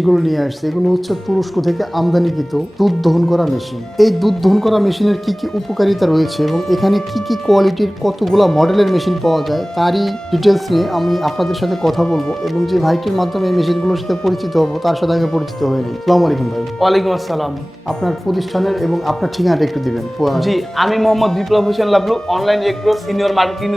এগুলো নিয়ে আসছে। এগুলো হচ্ছে তুরস্ক থেকে আমদানিকৃত দুধ দহন করা মেশিন। এই দুধ দহন করা মেশিনের কি কি উপকারিতা রয়েছে এবং এখানে কি কি কোয়ালিটির কতগুলো মডেলের মেশিন পাওয়া যায় তারই ডিটেলস নিয়ে আমি আপনাদের সাথে কথা বলব এবং যে ভাইটির মাধ্যমে এই মেশিনগুলোর সাথে পরিচিত হব তার সাথে আগে পরিচিত হয়ে নিই। সালামু আলাইকুম ভাই। ওয়ালাইকুম আসসালাম। আপনার প্রতিষ্ঠানের এবং আপনার ঠিকানাটা একটু দিবেন। জি আমি Mohammad Biplob Hossain Lablu online agro senior marketing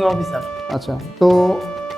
officer আচ্ছা তো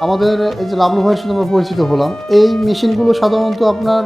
আমাদের এই যে লাভলু ভাইয়ের সাথে আমরা পরিচিত হলাম এই মেশিনগুলো সাধারণত আপনার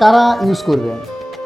কারা ইউজ করবেন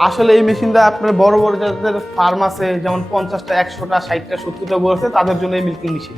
আসলে এই মেশিনটা আপনার বড় বড় যাদের ফার্ম আছে যেমন পঞ্চাশটা একশোটা ষাটটা সত্তরটা গরু আছে তাদের জন্য এই মিল্কিং মেশিন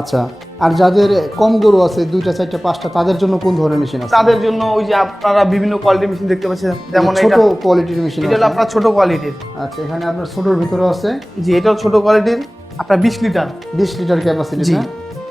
আচ্ছা আর যাদের কম গরু আছে দুইটা চারটা পাঁচটা তাদের জন্য কোন ধরনের মেশিন আছে? তাদের জন্য ওই যে আপনারা বিভিন্ন কোয়ালিটির মেশিন দেখতে পাচ্ছেন যেমন ছোট কোয়ালিটির মেশিন এটা আপনার ছোট কোয়ালিটির আচ্ছা এখানে আপনার ছোটর ভিতরে আছে। জি এটাও ছোট কোয়ালিটির আপনার বিশ লিটার বিশ লিটার ক্যাপাসিটি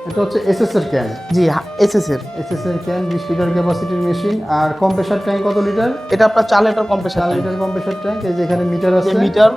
এটা হচ্ছে এসএস এর ক্যান জি এসএস এর এসএস এর ক্যান বিশ লিটার ক্যাপাসিটির মেশিন আর কম্প্রেসার ট্যাঙ্ক কত লিটার? এটা আপনার চার লিটার কম্প্রেসার চার লিটার কম্প্রেসার ট্যাঙ্ক এই যে এখানে মিটার আছে। মিটার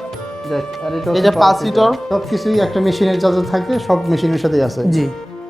দেখ, আর এটা এই হচ্ছে যে পাঁচ পাঁচ লিটার। সব কিছুই একটা মেশিনের যা যা থাকে সব মেশিনের সাথেই আছে। জি।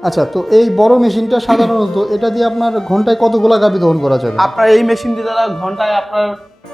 আচ্ছা তো এই বড় মেশিনটা সাধারণত এটা দিয়ে আপনার ঘন্টায় কতগুলা গাবি দহন করা যাবে? আপনার এই মেশিনটি দ্বারা ঘন্টায় আপনার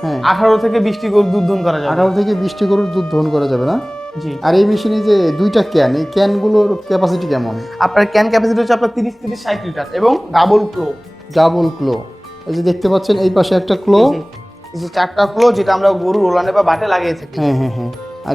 হ্যাঁ। আঠারো থেকে বিশটি গরু দুধ দহন করা যাবে। আঠারো থেকে বিশটি গরুর দুধ দহন করা যাবে না? আর এই মেশিনে যে দুইটা ক্যান এই ক্যানগুলোর ক্যাপাসিটি কেমন? আপনার ক্যান ক্যাপাসিটি হচ্ছে আপনার তিরিশ তিরিশ ষাট লিটার এবং ডাবল ক্লো ডাবল ক্লো এই যে দেখতে পাচ্ছেন এই পাশে একটা ক্লো এই যে চারটা ক্লো যেটা আমরা গরু ওলানে বা বাটে লাগিয়ে থাকি। হ্যাঁ হ্যাঁ হ্যাঁ। আর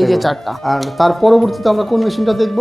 এই যে চারটা। আর তার পরবর্তীতে আমরা কোন মেশিনটা দেখব?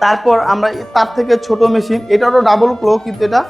তারপর আমরা তার থেকে ছোট মেশিন এটা হলো ডাবল ক্লো কিন্তু এটা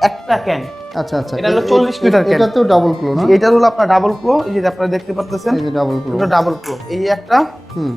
একটা ক্যান আচ্ছা আচ্ছা। এটা হলো এ- এ- 40 লিটার ক্যান। এটাতেও ডাবল ক্লো না এটা হলো আপনার ডাবল ক্লো এই যে আপনারা দেখতে পাচ্ছেন এই যে ডাবল ক্লো এটা ডাবল ক্লো এই একটা হুম।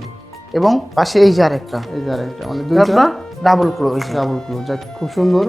এবং পাশে এই যে আরেকটা। এই যে আরেকটা মানে দুইটা ডাবল ক্লো এই ডাবল ক্লো যা খুব সুন্দর।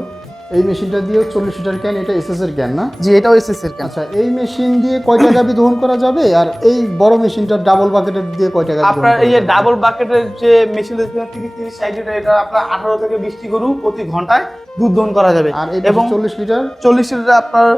এই মেশিনটা দিয়েও চল্লিশ লিটার ক্যান এটা এসএস এর ক্যান না? জি এটাও এসএস এর ক্যান আচ্ছা এই মেশিন দিয়ে কয়টা গাবি দহন করা যাবে? আর এই বড় মেশিনটা ডাবল বাকেটের দিয়ে কয়টা গাবি আপনার এই যে ডাবল বাকেটের যে মেশিন তিরিশ তিরিশ ষাট লিটার এটা আপনার আঠারো থেকে বিশটি গরু প্রতি ঘন্টায় দুধ দহন করা যাবে। আর এই এবং চল্লিশ লিটার? চল্লিশ লিটার আপনার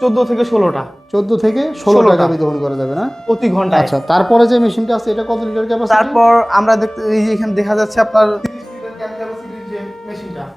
চোদ্দ থেকে ষোলোটা। চোদ্দ থেকে ষোলোটা 16টা। গাবি দহন করা যাবে না? প্রতি ঘন্টায়। আচ্ছা তারপরে যে মেশিনটা আছে এটা কত লিটার ক্যাপাসিটি তারপর আমরা দেখতে এই যে এখানে দেখা যাচ্ছে আপনার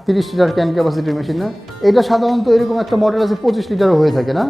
তিরিশ লিটার ক্যান ক্যাপাসিটির মেশিন না? এটা সাধারণত এরকম একটা মডেল আছে পঁচিশ লিটারও হয়ে থাকে না?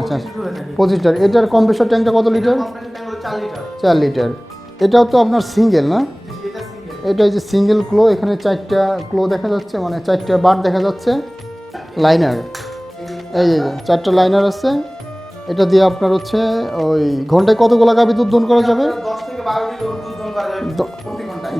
আচ্ছা। পঁচিশ লিটার। এটার কম্প্রেসর ট্যাঙ্কটা কত লিটার? চার লিটার। এটাও তো আপনার সিঙ্গেল না? এটা যে সিঙ্গেল ক্লো এখানে চারটা ক্লো দেখা যাচ্ছে মানে চারটা বার দেখা যাচ্ছে। লাইনার এই যে চারটা লাইনার আছে। এটা দিয়ে আপনার হচ্ছে ওই ঘন্টায় কতগুলো গাবি দুধ দহন করা যাবে?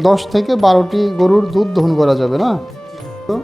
দশ থেকে বারোটি গরুর দুধ দহন করা যাবে না? তো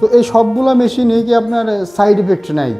তো এই সবগুলা মেশিনে কি আপনার সাইড এফেক্ট নাই?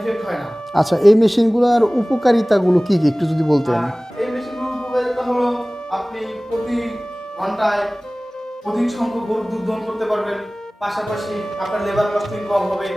ইফেক্ট হয় না। আচ্ছা এই মেশিনগুলোর উপকারিতাগুলো কি কি একটু যদি বলতেন। এই মেশিনগুলোর উপকারিতা হলো আপনি প্রতি ঘন্টায় অধিক সংখ্যক গরু দুধ দহন করতে পারবেন। পাশাপাশি আপনার লেবার কস্টিং কম হবে।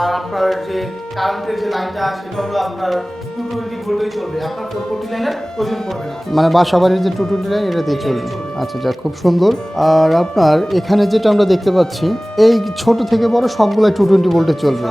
আর আপনার যে কারেন্টের যে লাইনটা সেটা হলো আপনার টু টোয়েন্টি ভোল্টেই চলবে। আপনার ফোর্টি লাইনের প্রয়োজন পড়বে না। মানে বাসা বাড়ির যে টু টোয়েন্টি লাইন এটাতেই চলবে। আচ্ছা যাক খুব সুন্দর। আর আপনার এখানে যেটা আমরা দেখতে পাচ্ছি এই ছোট থেকে বড় সবগুলাই টু টোয়েন্টি ভোল্টে চলবে।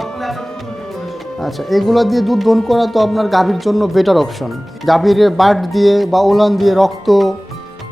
আচ্ছা এগুলা দিয়ে দুধ দহন করা তো আপনার গাভীর জন্য বেটার অপশন গাভীর বাট দিয়ে বা ওলান দিয়ে রক্ত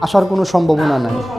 আসার কোনো সম্ভাবনা নাই। এটা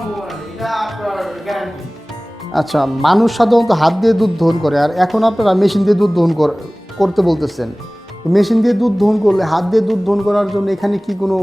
আচ্ছা মানুষ সাধারণত হাত দিয়ে দুধ দহন করে আর এখন আপনারা মেশিন দিয়ে দুধ দহন কর- করতে বলতেছেন। মেশিন দিয়ে দুধ দহন করলে হাত দিয়ে দুধ দহন করার জন্য এখানে কি কোনো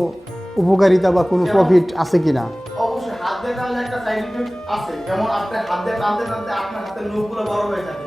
উপকারিতা বা কোনো প্রফিট আছে কি না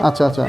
আচ্ছা আচ্ছা।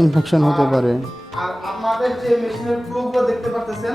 ইনফেকশন হতে পারে। আর- পারে। আর আমাদের যে মেশিনের প্রোগুলো দেখতে পারতেছেন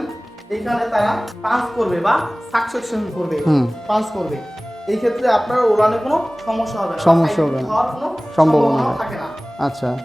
তারা পাঁচ করবে বা করবে। পাঁচ করবে। এই ক্ষেত্রে আপনার কোনো সমস্যা হবে না। সমস্যা হবে না। সম্ভাবনা থাকে না। আচ্ছা।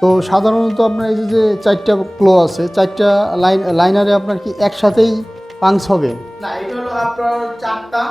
তো সাধারণত আপনার এই যে যে চারটা ক্লো আছে চারটা লাইন লাইনারে আপনার কি একসাথেই পাংস হবে? না এটা হলো আপনার চারটা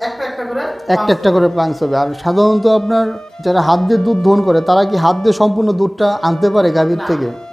একটা একটা করে পাংস হবে। আর সাধারণত আপনার যারা হাত দিয়ে দুধ দহন করে তারা কি হাত দিয়ে সম্পূর্ণ দুধটা আনতে পারে গাভীর থেকে?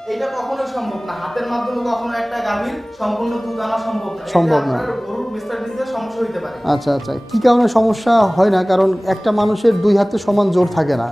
গাভীর সম্পূর্ণ দুধ আনা সম্ভব না। সম্ভব না। গরুর মিস্টার সমস্যা হইতে পারে। আচ্ছা আচ্ছা। কি কারণে সমস্যা হয় না? কারণ একটা মানুষের দুই হাতে সমান জোর থাকে না।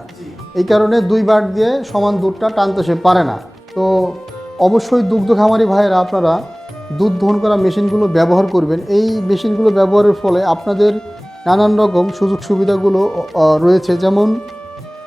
এই কারণে দুই বার দিয়ে সমান দুধটা টানতে সে পারে না। তো অবশ্যই দুগ্ধ খামারি ভাইয়েরা আপনারা দুধ দহন করা মেশিনগুলো ব্যবহার করবেন। এই মেশিনগুলো ব্যবহারের ফলে আপনাদের নানান রকম সুযোগ সুবিধাগুলো রয়েছে। যেমন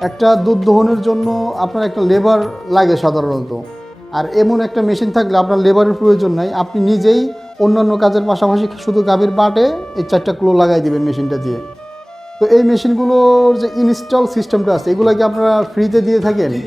একটা দুধ দহনের জন্য আপনার একটা লেবার লাগে সাধারণত। আর এমন একটা মেশিন থাকলে আপনার লেবারের প্রয়োজন নাই। আপনি নিজেই অন্যান্য কাজের পাশাপাশি শুধু গাভীর বাটে এই চারটা ক্লো লাগাই দিবেন মেশিনটা দিয়ে। তো এই মেশিনগুলোর যে ইনস্টল সিস্টেমটা আছে এগুলো কি আপনারা ফ্রিতে দিয়ে থাকেন? হয়।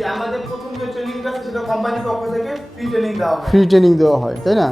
ফ্রি ট্রেনিং দেওয়া হয় তাই না?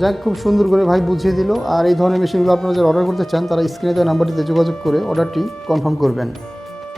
যাক খুব সুন্দর করে ভাই বুঝিয়ে দিল। আর এই ধরনের মেশিনগুলো আপনারা যারা অর্ডার করতে চান তারা স্ক্রিনে দেওয়া নাম্বারটিতে যোগাযোগ করে অর্ডারটি কনফার্ম করবেন।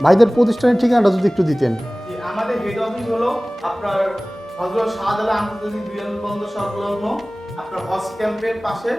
ভাইদের প্রতিষ্ঠানের ঠিকানাটা যদি একটু দিতেন। আমাদের হেড অফিস হলো আপনার হজরত শাহজালাল আন্তর্জাতিক বিমানবন্দর সংলগ্ন আপনার হজ ক্যাম্পের পাশে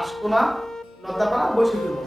আশকোনা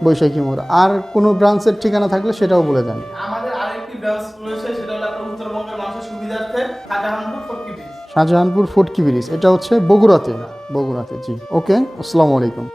বৈশাখী মোড়। আর কোনো ব্রাঞ্চের ঠিকানা থাকলে সেটাও বলে দেন। আমাদের আরেকটি ব্রাঞ্চ রয়েছে সেটা হলো আপনার উত্তরবঙ্গের মানুষের সুবিধার্থে শাহজাহানপুর ফটকি ব্রিজ। শাহজাহানপুর ব্রিজ। এটা হচ্ছে বগুড়াতে। বগুড়াতে জি। ওকে আসসালামু আলাইকুম।